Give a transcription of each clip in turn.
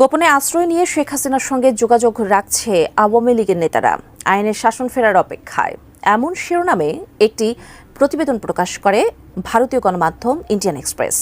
গোপনে আশ্রয় নিয়ে শেখ হাসিনার সঙ্গে যোগাযোগ রাখছে আওয়ামী লীগের নেতারা। আইনের শাসন ফেরার অপেক্ষায়। এমন শিরোনামে একটি প্রতিবেদন প্রকাশ করে ভারতীয় গণমাধ্যম ইন্ডিয়ান এক্সপ্রেস।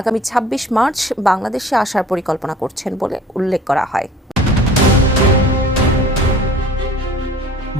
আগামী ২৬ মার্চ বাংলাদেশে আসার পরিকল্পনা করছেন বলে উল্লেখ করা হয়।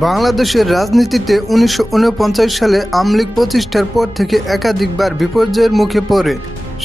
বাংলাদেশের রাজনীতিতে উনিশশো উনপঞ্চাশ সালে আমলিগ প্রতিষ্ঠার পর থেকে একাধিকবার বিপর্যয়ের মুখে পড়ে।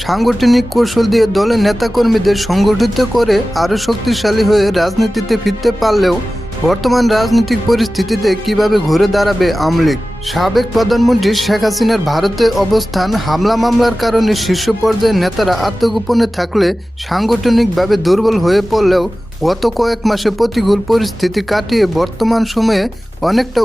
সাংগঠনিক কৌশল দিয়ে দলের নেতাকর্মীদের সংগঠিত করে আরও শক্তিশালী হয়ে রাজনীতিতে ফিরতে পারলেও বর্তমান রাজনৈতিক পরিস্থিতিতে কীভাবে ঘুরে দাঁড়াবে আমলিগ সাবেক প্রধানমন্ত্রী শেখ হাসিনার ভারতে অবস্থান, হামলা মামলার কারণে শীর্ষ পর্যায়ের নেতারা আত্মগোপনে থাকলে সাংগঠনিকভাবে দুর্বল হয়ে পড়লেও গত কয়েক মাসে প্রতিকূল পরিস্থিতি কাটিয়ে বর্তমান সময়ে অনেকটা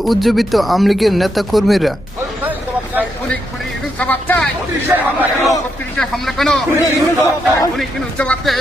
উজ্জীবিত আমলিগের নেতাকর্মীরা। খুনি খুনি ইউনুস জবাব চাই। বত্রিশে হামলা কেন? খুনি ইউনুস জবাব দে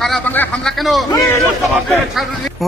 সারা বাংলায় হামলা কেন?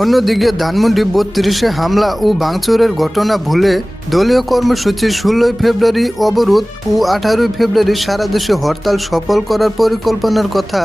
অন্যদিকে ধানমন্ডি বত্রিশে হামলা ও ভাঙচুরের ঘটনা ভুলে দলীয় কর্মসূচি ষোলোই ফেব্রুয়ারি অবরোধ ও আঠারোই ফেব্রুয়ারি সারা দেশে হরতাল সফল করার পরিকল্পনার কথা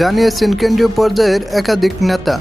জানিয়েছেন কেন্দ্রীয় পর্যায়ের একাধিক নেতা।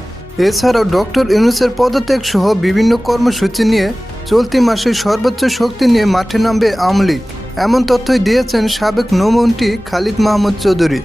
এছাড়াও ডক্টর ইউনুসের পদত্যাগ সহ বিভিন্ন কর্মসূচি নিয়ে চলতি মাসে সর্বোচ্চ শক্তি নিয়ে মাঠে নামবে আওয়ামী লীগ। এমন তথ্যই দিয়েছেন সাবেক নৌমন্ত্রী খালিদ মাহমুদ চৌধুরী।